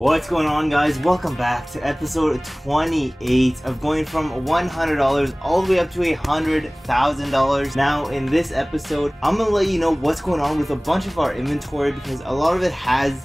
What's going on guys? Welcome back to episode 28 of going from $100 all the way up to $100,000. Now in this episode, I'm gonna let you know what's going on with a bunch of our inventory because a lot of it has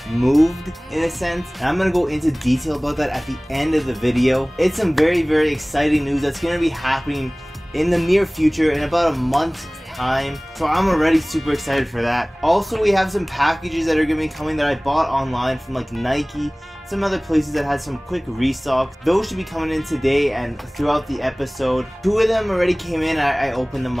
moved in a sense and I'm gonna go into detail about that at the end of the video. It's some very very exciting news that's gonna be happening in the near future in about a month time. So I'm already super excited for that. Also, we have some packages that are going to be coming that I bought online from like Nike, some other places that had some quick restocks. Those should be coming in today and throughout the episode. Two of them already came in. I, I opened them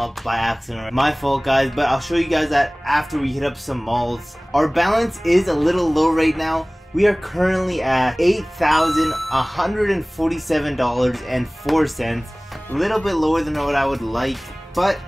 up by accident. My fault, guys, but I'll show you guys that after we hit up some malls. Our balance is a little low right now. We are currently at $8,147.04. A little bit lower than what I would like, but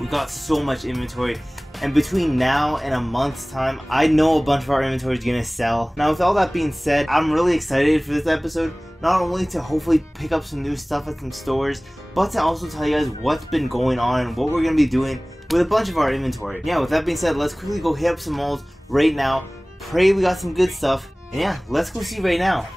we got so much inventory. And between now and a month's time, I know a bunch of our inventory is gonna sell. Now with all that being said, I'm really excited for this episode. Not only to hopefully pick up some new stuff at some stores, but to also tell you guys what's been going on and what we're gonna be doing with a bunch of our inventory. Yeah, with that being said, let's quickly go hit up some malls right now. Pray we got some good stuff. And yeah, let's go see right now.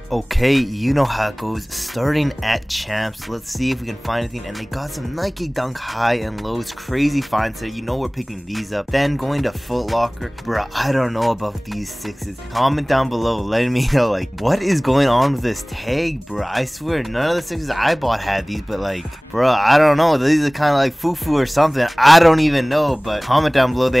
Okay, you know how it goes. Starting at Champs, let's see if we can find anything. And they got some Nike Dunk high and lows, crazy finds today. You know we're picking these up. Then going to Foot Locker, bro. I don't know about these sixes. Comment down below, letting me know like what is going on with this tag, bro. I swear none of the sixes I bought had these, but like, bro, I don't know. These are kind of like foo-foo or something. I don't even know. But comment down below. They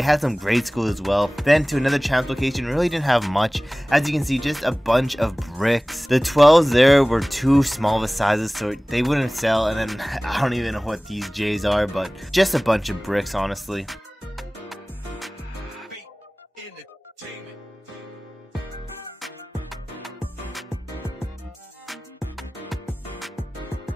had some grade school as well. Then to another Champs location, really didn't have much. As you can see, just a bunch of bricks. The 12s there were too small of a sizes, so they wouldn't sell. And then I don't even know what these J's are, but just a bunch of bricks, honestly.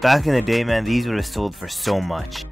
Back in the day, man, these would have sold for so much.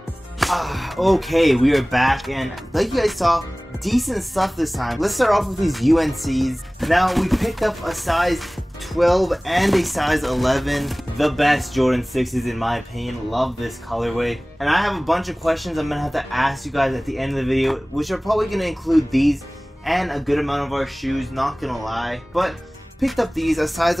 Ah, okay, we are back, and like you guys saw, decent stuff this time. Let's start off with these UNCs. Now, we picked up a size 12 and a size 11. The best Jordan 6s in my opinion. Love this colorway. And I have a bunch of questions I'm going to have to ask you guys at the end of the video, which are probably going to include these and a good amount of our shoes, not going to lie. But picked up these, a size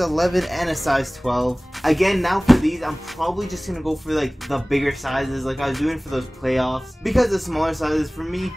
11 and a size 12. Again, now for these, I'm probably just going to go for like the bigger sizes like I was doing for those playoffs. Because the smaller sizes, for me,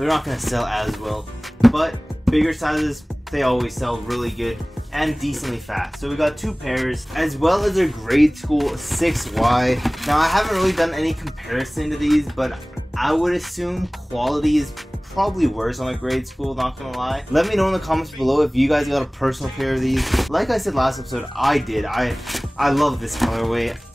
they're not going to sell as well. But bigger sizes, they always sell really good and decently fast. So we got two pairs, as well as their grade school 6Y. Now I haven't really done any comparison to these, but I would assume quality is probably worse on a grade school, not gonna lie. Let me know in the comments below if you guys got a personal pair of these. Like I said last episode, I did. I I love this colorway.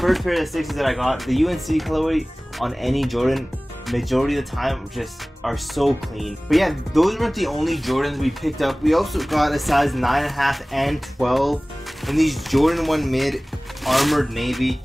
First pair of sixes that I got, the UNC colorway on any Jordan, majority of the time just are so clean. But yeah, those weren't the only Jordans we picked up. We also got a size 9.5 and 12 in these Jordan 1 mid armored navy.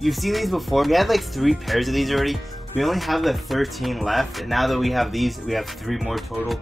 You've seen these before. We had like three pairs of these already. We only have the 13 left, and now that we have these, we have three more total.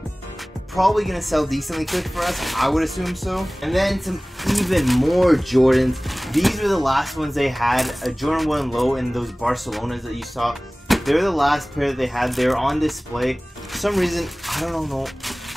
Probably gonna sell decently quick for us, I would assume so. And then some even more Jordans. These were the last ones they had, a Jordan 1 low in those Barcelonas that you saw. They were the last pair they had. They were on display. For some reason, I don't know.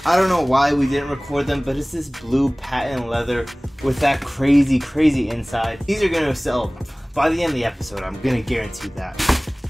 I don't know why we didn't record them, but it's this blue patent leather with that crazy, crazy inside. These are gonna sell by the end of the episode. I'm gonna guarantee that.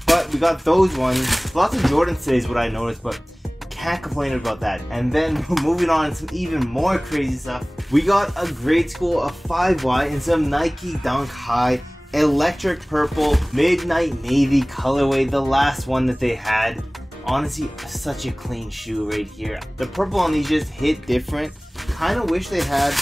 But we got those ones. Lots of Jordans today is what I noticed, but can't complain about that. And then moving on to some even more crazy stuff. We got a grade school, a 5Y, and some Nike Dunk High electric purple midnight navy colorway the last one that they had. Honestly such a clean shoe right here. The purple on these just hit different. Kind of wish they had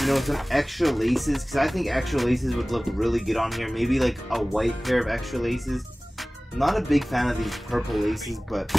you know some extra laces because i think extra laces would look really good on here. Maybe like a white pair of extra laces. I'm not a big fan of these purple laces but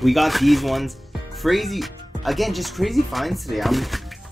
we got these ones. Crazy again just crazy finds today. I'm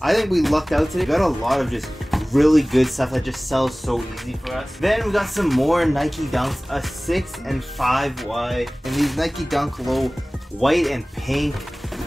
i think we lucked out today. We got a lot of just really good stuff that just sells so easy for us. Then we got some more Nike Dunks, a 6 and 5Y, and these Nike Dunk Low white and pink.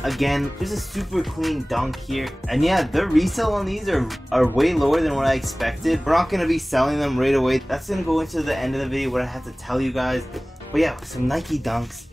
Again, just a super clean dunk here. And yeah, the resale on these are, are way lower than what I expected. We're not going to be selling them right away. That's going to go into the end of the video, what I have to tell you guys. But yeah, some Nike Dunks.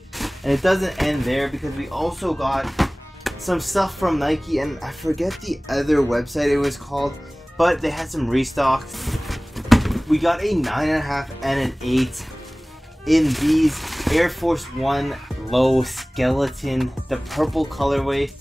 And it doesn't end there because we also got some stuff from Nike, and I forget the other website it was called, but they had some restocks. We got a 9.5 and an 8 in these Air Force One low skeleton, the purple colorway,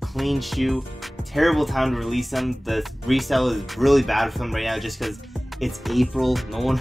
clean shoe. Terrible time to release them. The resale is really bad for them right now just because it's April. No one,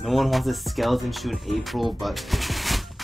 no one wants a skeleton shoe in April. But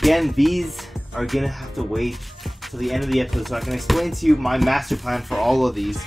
again, these are gonna have to wait till the end of the episode so I can explain to you my master plan for all of these.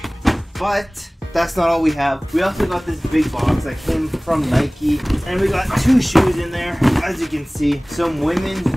But that's not all we have. We also got this big box that came from Nike. And we got two shoes in there, as you can see. Some women's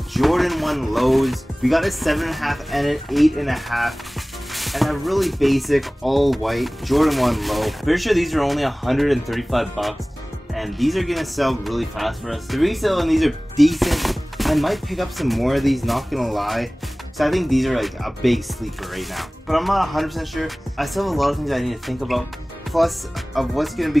Jordan 1 lows. We got a 7.5 and an 8.5. And a really basic, all white Jordan 1 low. Pretty sure these are only 135 bucks. And these are gonna sell really fast for us. The resale on these are decent. I might pick up some more of these, not gonna lie. So I think these are like a big sleeper right now. But I'm not 100% sure. I still have a lot of things I need to think about. Plus of what's going to be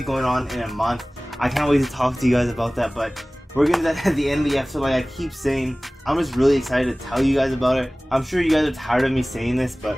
going on in a month. I can't wait to talk to you guys about that. But we're going to do that at the end of the episode. Like I keep saying, I'm just really excited to tell you guys about it. I'm sure you guys are tired of me saying this. But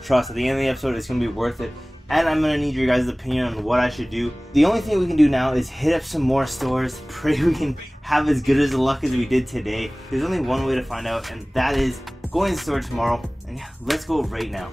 trust, at the end of the episode, it's going to be worth it and I'm gonna need your guys' opinion on what I should do. The only thing we can do now is hit up some more stores. Pray we can have as good as luck as we did today. There's only one way to find out, and that is going to the store tomorrow. And yeah, let's go right now.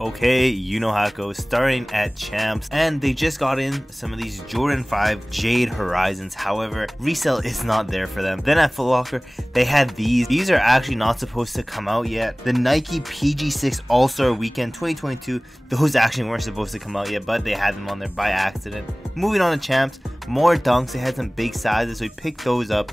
Okay, you know how it goes. Starting at Champs, and they just got in some of these Jordan 5 Jade Horizons. However, resale is not there for them. Then at Foot Locker, they had these. These are actually not supposed to come out yet. The Nike PG6 All-Star Weekend 2022, those actually weren't supposed to come out yet, but they had them on there by accident. Moving on to Champs, more dunks. They had some big sizes, so we picked those up.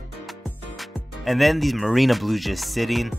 And then these Marina Blue just sitting.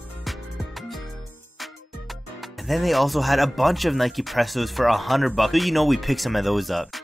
And then they also had a bunch of Nike Prestos for a hundred bucks. So you know we picked some of those up.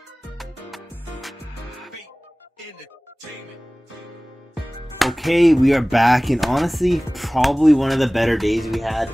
Okay, we are back, and honestly, probably one of the better days we had.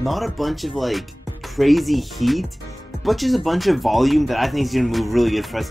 Not a bunch of like crazy heat, but just a bunch of volume that I think is gonna move really good for us.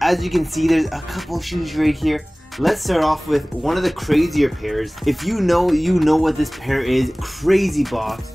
As you can see, there's a couple shoes right here. Let's start off with one of the crazier pairs. If you know, you know what this pair is. Crazy box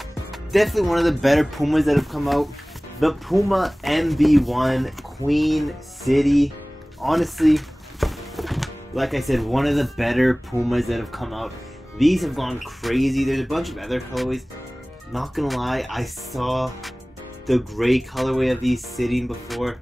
definitely one of the better Pumas that have come out. The Puma MB1 Queen City. Honestly, like I said, one of the better Pumas that have come out. These have gone crazy. There's a bunch of other colorways. Not gonna lie, I saw the gray colorway of these sitting before.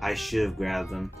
I should have grabbed them.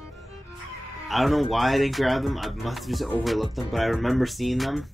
I don't know why I didn't grab them. I must have just overlooked them, but I remember seeing them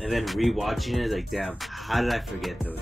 and then rewatching it. Like, damn, how did I forget those?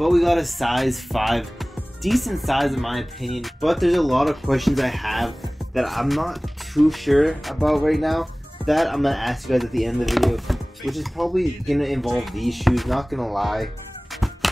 But we got a size 5. Decent size in my opinion, but there's a lot of questions I have that I'm not too sure about right now. That I'm gonna ask you guys at the end of the video, which is probably gonna involve these shoes, not gonna lie.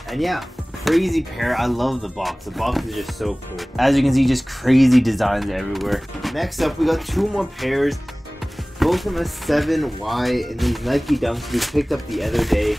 And yeah, crazy pair. I love the box. The box is just so cool. As you can see, just crazy designs everywhere. Next up, we got two more pairs. Both of them a 7Y in these Nike Dunks we picked up the other day.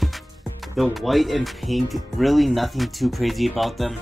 The white and pink, really nothing too crazy about them.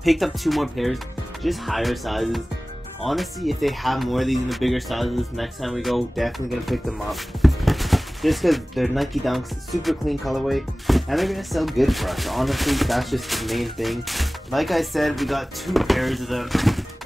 Picked up two more pairs, just higher sizes. Honestly, if they have more of these in the bigger sizes next time we go, definitely gonna pick them up. Just because they're Nike Dunks, super clean colorway, and they're gonna sell good for us. Honestly, that's just the main thing. Like I said, we got two pairs of them,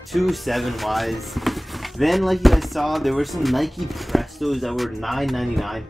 two 7Ys. Then, like you guys saw, there were some Nike Prestos that were $9.99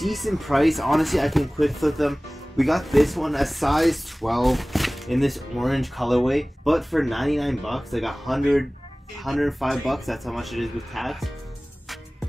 decent price. Honestly, I can quick flip them. We got this one a size 12 in this orange colorway, but for 99 bucks, like 100, 105 bucks, that's how much it is with tax.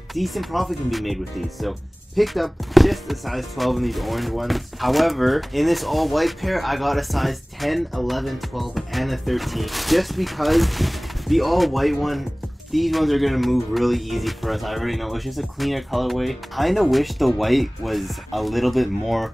Decent profit can be made with these. So picked up just a size 12 in these orange ones. However, in this all white pair, I got a size 10, 11, 12, and a 13. Just because the all white one these ones are gonna move really easy for us. I already know. It's just a cleaner colorway. Kinda wish the white was a little bit more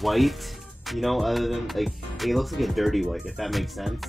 white, you know, other than like it looks like a dirty white, if that makes sense.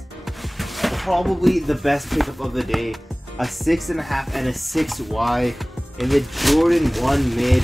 Probably the best pickup of the day. A six and a half and a 6Y in the Jordan 1 mid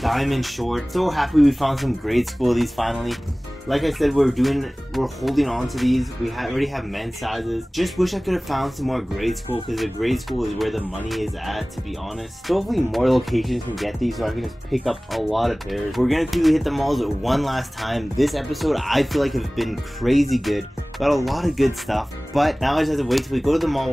diamond short. So happy we found some grade school these finally. Like I said, we're doing, we're holding on to these. We ha already have men's sizes. Just wish I could have found some more grade school because the grade school is where the money is at, to be honest. So hopefully more locations can get these so I can just pick up a lot of pairs. We're gonna quickly hit the malls one last time. This episode I feel like has been crazy good. Got a lot of good stuff, but now I just have to wait till we go to the mall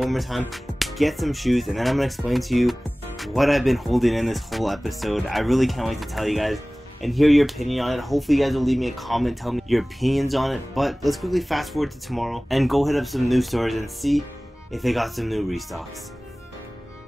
one more time, get some shoes, and then I'm gonna explain to you what I've been holding in this whole episode. I really can't wait to tell you guys and hear your opinion on it. Hopefully you guys will leave me a comment, tell me your opinions on it. But let's quickly fast forward to tomorrow and go hit up some new stores and see if they got some new restocks.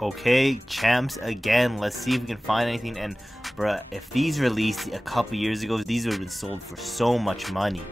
Okay, champs again. Let's see if we can find anything. And bruh, if these released a couple years ago, these would have been sold for so much money.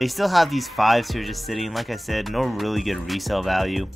They still have these fives here just sitting. Like I said, no really good resale value.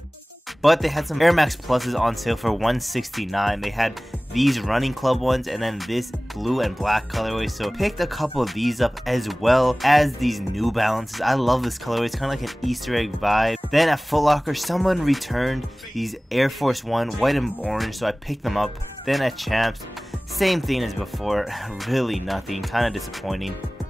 But they had some Air Max Pluses on sale for 169 They had these running club ones and then this blue and black colorway. So picked a couple of these up as well as these New Balances. I love this colorway. It's kind of like an Easter egg vibe. Then at Foot Locker, someone returned these Air Force One white and orange. So I picked them up. Then at Champs, same thing as before. really nothing. Kind of disappointing.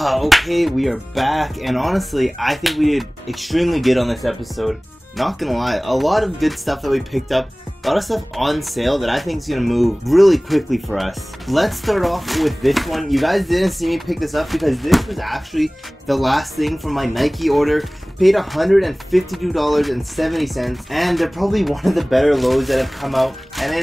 Ah, okay, we are back, and honestly, I think we did extremely good on this episode. Not gonna lie, a lot of good stuff that we picked up, a lot of stuff on sale that I think is gonna move really quickly for us. Let's start off with this one. You guys didn't see me pick this up because this was actually the last thing from my Nike order. Paid $152.70, and they're probably one of the better lows that have come out, and it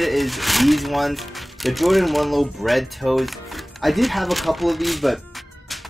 is these ones, the Jordan 1 Low Bred Toes. I did have a couple of these, but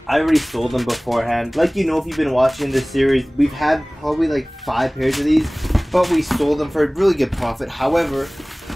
I already sold them beforehand. Like you know, if you've been watching this series, we've had probably like five pairs of these, but we sold them for a really good profit. However,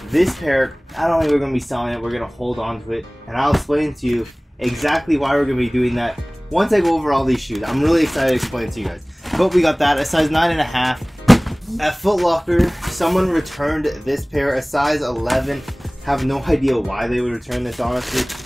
this pair, I don't think we're going to be selling it. We're going to hold on to it, and I'll explain to you exactly why we're going to be doing that once I go over all these shoes. I'm really excited to explain to you guys. But we got that, a size 9.5. At Foot Locker, someone returned this pair, a size 11. Have no idea why they would return this, honestly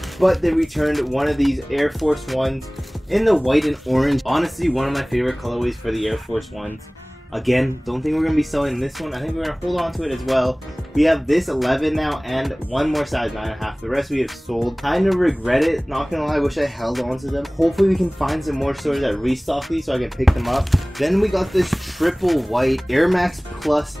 but they returned one of these Air Force Ones in the white and orange. Honestly, one of my favorite colorways for the Air Force Ones. Again, don't think we're going to be selling this one. I think we're going to hold on to it as well. We have this 11 now and one more size 9.5. The rest we have sold. Kind of regret it. Not going to lie, I wish I held on to them. Hopefully we can find some more stores that restock these so I can pick them up. Then we got this triple white Air Max Plus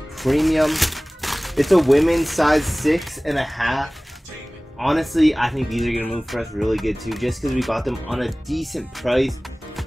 Premium. It's a women's size six and a half honestly, I think these are going to move for us really good too, just because we got them on a decent price.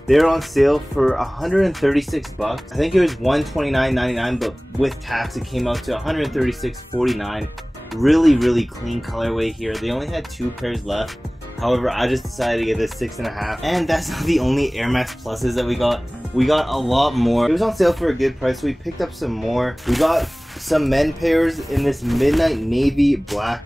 They're on sale for 136 bucks. I think it was 129.99, but with tax it came out to 136.49. Really, really clean colorway here. They only had two pairs left. However, I just decided to get this six and a half. And that's not the only Air Max Pluses that we got. We got a lot more. It was on sale for a good price, so we picked up some more. We got some men pairs in this midnight navy black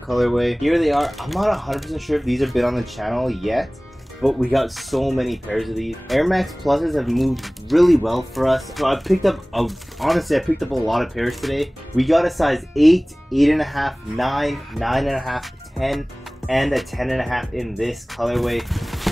colorway. Here they are. I'm not 100% sure if these have been on the channel yet, but we got so many pairs of these. Air Max Pluses have moved really well for us. So I picked up, a, honestly, I picked up a lot of pairs today. We got a size 8, 8.5, 9, 9.5, 10, and a 10.5 in this colorway.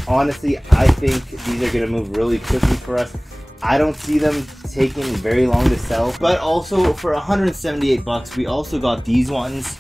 Honestly, I think these are going to move really quickly for us. I don't see them taking very long to sell. But also for 178 bucks, we also got these ones.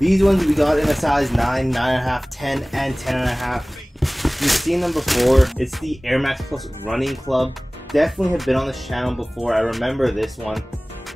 These ones we got in a size 9, 9.5, 10, and 10.5. You've seen them before. It's the Air Max Plus Running Club. Definitely have been on this channel before. I remember this one.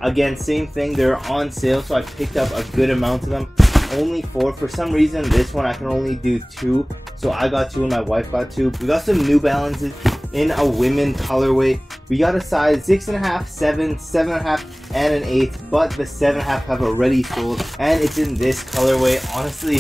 Again, same thing. They're on sale, so I picked up a good amount of them. Only four. For some reason, this one I can only do two. So I got two and my wife got two. We got some New Balances in a women colorway. We got a size six and a half, seven, seven and a half, and an eight, but the seven and a half have already sold, and it's in this colorway. Honestly,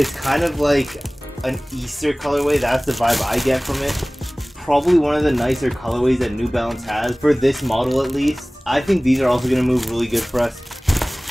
it's kind of like an Easter colorway. That's the vibe I get from it. Probably one of the nicer colorways that New Balance has for this model at least. I think these are also going to move really good for us.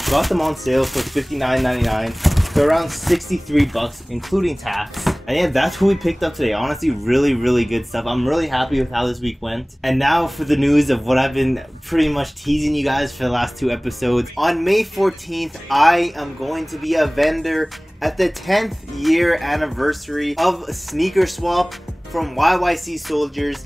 Got them on sale for $59.99. They're around 63 bucks, including tax. And yeah, that's what we picked up today. Honestly, really, really good stuff. I'm really happy with how this week went. And now for the news of what I've been pretty much teasing you guys for the last two episodes. On May 14th, I am going to be a vendor at the 10th year anniversary of Sneaker Swap from YYC Solediers.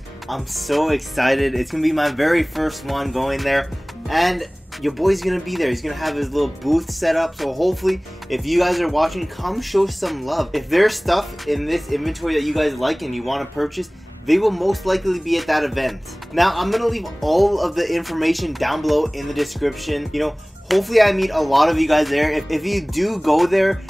I'm so excited. It's to be my very first one going there. And your boy's gonna be there. He's gonna have his little booth set up. So hopefully, if you guys are watching, come show some love. If there's stuff in this inventory that you guys like and you want to purchase, they will most likely be at that event. Now, I'm gonna leave all of the information down below in the description. You know, hopefully I meet a lot of you guys there. If, if you do go there,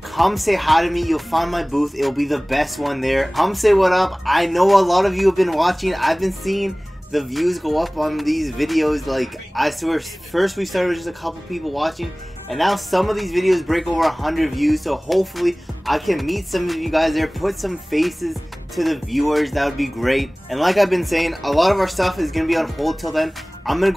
come say hi to me. You'll find my booth. It'll be the best one there. Come say what up. I know a lot of you have been watching. I've been seeing the views go up on these videos. Like, I swear, first we started with just a couple people watching. And now some of these videos break over 100 views. So hopefully I can meet some of you guys there. Put some faces to the viewers. That would be great. And like I've been saying, a lot of our stuff is going to be on hold till then. I'm going to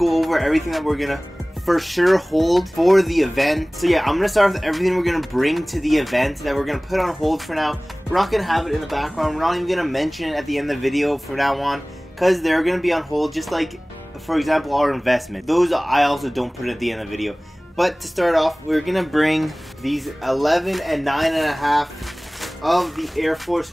go over everything that we're going to for sure hold for the event. So yeah, I'm gonna start with everything we're gonna bring to the event that we're gonna put on hold for now. We're not gonna have it in the background. We're not even gonna mention it at the end of the video from now on because they're gonna be on hold just like, for example, our investment. Those I also don't put at the end of the video. But to start off, we're gonna bring these 11 and 9 and a half of the Air Force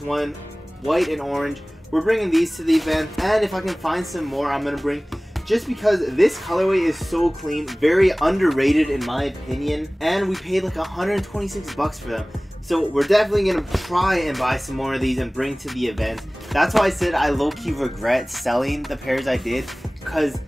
One white and orange. We're bringing these to the event, and if I can find some more, I'm gonna bring just because this colorway is so clean, very underrated in my opinion, and we paid like 126 bucks for them. So we're definitely gonna try and buy some more of these and bring to the event. That's why I said I low-key regret selling the pairs I did, because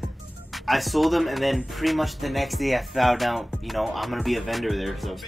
I sold them and then pretty much the next day I found out, you know, I'm gonna be a vendor there, so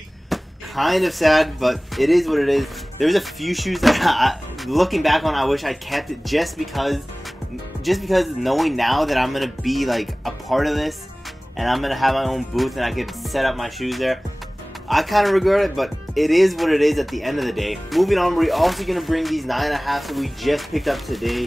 kind of sad, but it is what it is. There's a few shoes that I, looking back on, I wish I kept it just because just because knowing now that I'm gonna be like a part of this and I'm gonna have my own booth and I could set up my shoes there. I kind of regret it, but it is what it is at the end of the day. Moving on, we're also gonna bring these nine and a half that we just picked up today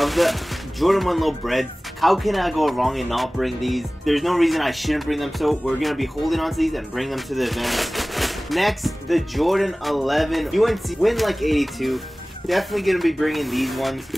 of the Jordan 1 Low Breds. How can I go wrong and not bring these? There's no reason I shouldn't bring them, so we're gonna be holding on to these and bring them to the event. Next, the Jordan 11 UNC Win Like 82. Definitely gonna be bringing these ones.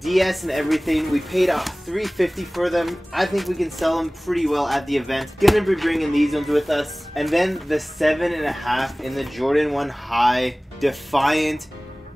DS and everything. We paid uh, 350 for them. I think we can sell them pretty well at the event. Gonna be bringing these ones with us. And then the seven and a half in the Jordan 1 High Defiant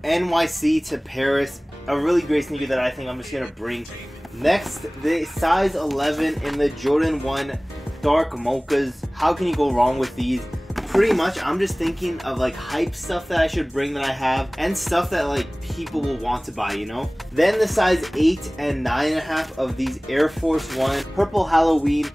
NYC to Paris. A really great sneaker that I think I'm just gonna bring. Next, the size 11 in the Jordan 1 Dark Mochas. How can you go wrong with these? Pretty much I'm just thinking of like hype stuff that I should bring that I have and stuff that like people will want to buy, you know? Then the size 8 and 9.5 of these Air Force One Purple Halloween.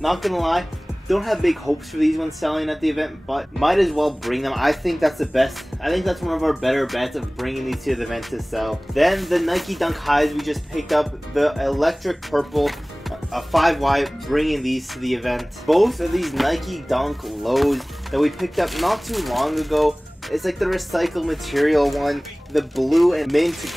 Not gonna lie, don't have big hopes for these ones selling at the event, but might as well bring them. I think that's the best. I think that's one of our better bets of bringing these to the event to sell. Then the Nike Dunk Highs we just picked up. The electric purple a 5Y bringing these to the event. Both of these Nike Dunk lows that we picked up not too long ago. It's like the recycled material one, the blue and mint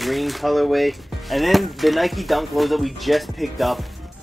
green colorway. And then the Nike Dunk lows that we just picked up.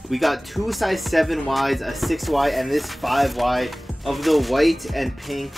We got two size 7Ys, a 6Y, and this 5Y of the white and pink.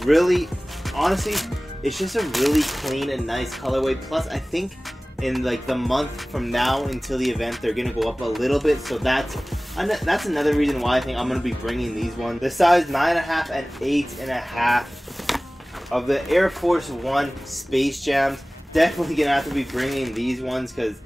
Really, honestly, it's just a really clean and nice colorway. Plus, I think in like the month from now until the event they're gonna go up a little bit. So that's that's another reason why I think I'm gonna be bringing these ones. The size nine and a half and eight and a half of the Air Force One Space Jams definitely gonna have to be bringing these ones because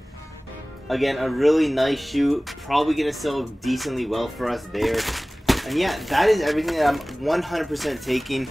again a really nice shoe probably gonna sell decently well for us there. And yeah that is everything that I'm 100% taking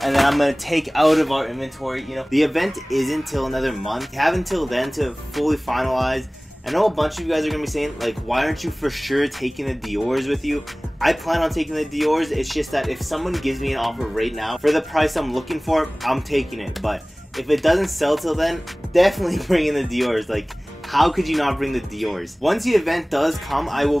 and then I'm gonna take out of our inventory. You know, the event isn't until another month. Have until then to fully finalize. I know a bunch of you guys are gonna be saying, like, why aren't you for sure taking the Dior's with you? I plan on taking the Dior's. It's just that if someone gives me an offer right now for the price I'm looking for, I'm taking it. But if it doesn't sell till then, definitely bring in the Dior's. Like, how could you not bring the Dior's? Once the event does come, I will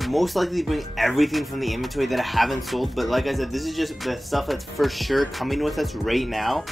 most likely bring everything from the inventory that I haven't sold. But like I said, this is just the stuff that's for sure coming with us right now.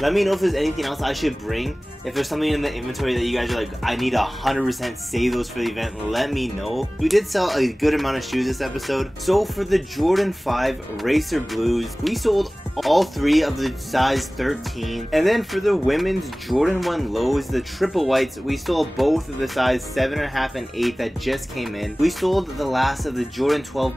Let me know if there's anything else I should bring. If there's something in the inventory that you guys are like, I need 100% save those for the event, let me know. We did sell a good amount of shoes this episode. So for the Jordan 5 Racer Blues, we sold all three of the size 13. And then for the women's Jordan 1 lows, the triple whites, we sold both of the size 7.5 and 8 that just came in. We sold the last of the Jordan 12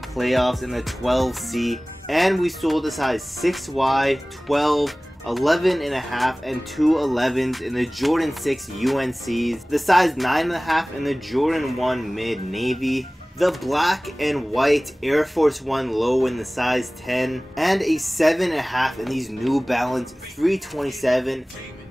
playoffs in the 12C. And we sold the size 6Y, 12, 11 and a half and two 11s in the Jordan 6 UNCs, the size 9 and a half in the Jordan 1 mid navy, the black and white Air Force One low in the size 10, and a 7.5 in these New Balance 327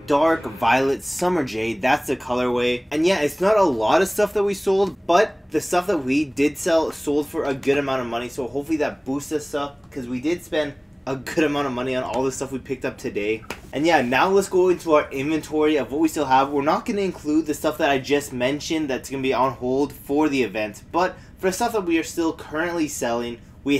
dark violet summer jade that's the colorway. And yeah it's not a lot of stuff that we sold but the stuff that we did sell sold for a good amount of money. So hopefully that boosts us up because we did spend a good amount of money on all the stuff we picked up today. And yeah, now let's go into our inventory of what we still have. We're not going to include the stuff that I just mentioned that's going to be on hold for the event. But for stuff that we are still currently selling, we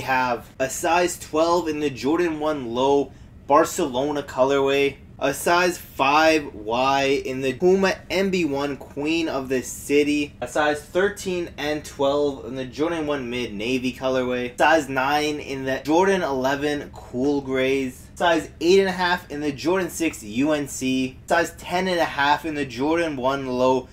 have a size 12 in the Jordan 1 Low Barcelona colorway a size 5Y in the Puma MB1 Queen of the City, a size 13 and 12 in the Jordan 1 Mid Navy colorway, size 9 in the Jordan 11 Cool Grays, size 8.5 in the Jordan 6 UNC, size 10.5 in the Jordan 1 Low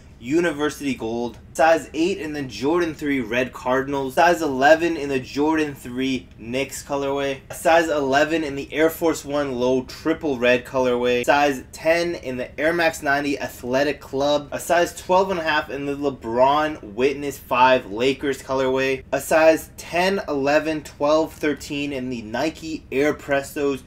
University Gold, size 8 in the Jordan 3 Red Cardinals, size 11 in the Jordan 3 Knicks colorway, size 11 in the Air Force 1 Low Triple Red colorway, size 10 in the Air Max 90 Athletic Club, a size 12.5 in the LeBron Witness 5 Lakers colorway, a size 10, 11, 12, 13 in the Nike Air Prestos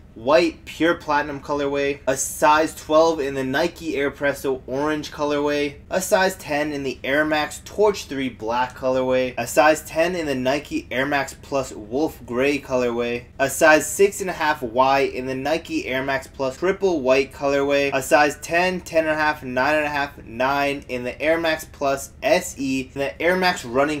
white pure platinum colorway, a size 12 in the Nike Air Presto orange colorway, a size 10 in the Air Max Torch 3 black colorway, a size 10 in the Nike Air Max Plus Wolf gray colorway, a size 6.5 Y in the Nike Air Max Plus triple white colorway, a size 10, 10.5, 9.5, 9 in the Air Max Plus SE in the Air Max Running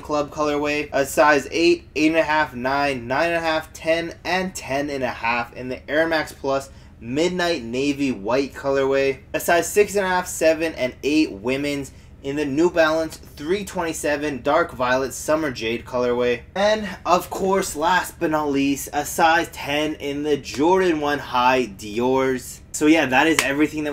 Club colorway, a size 8, 8.5, 9, 9.5, 10, and 10.5 in the Air Max Plus Midnight Navy White colorway. A size 6.5, 7, and 8 women's in the New Balance 327 Dark Violet Summer Jade colorway. And of course, last but not least, a size 10 in the Jordan 1 High Dior's. So yeah, that is everything that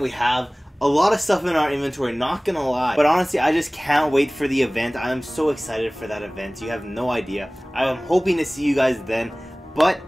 we have. A lot of stuff in our inventory, not gonna lie. But honestly, I just can't wait for the event. I am so excited for that event. You have no idea. I am hoping to see you guys then. But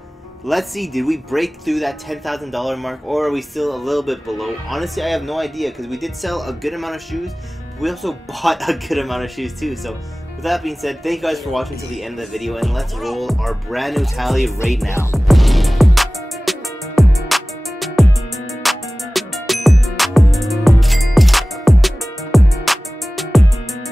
Let's see, did we break through that $10,000 mark or are we still a little bit below? Honestly, I have no idea because we did sell a good amount of shoes. We also bought a good amount of shoes too. So with that being said, thank you guys for watching till the end of the video and let's roll our brand new tally right now.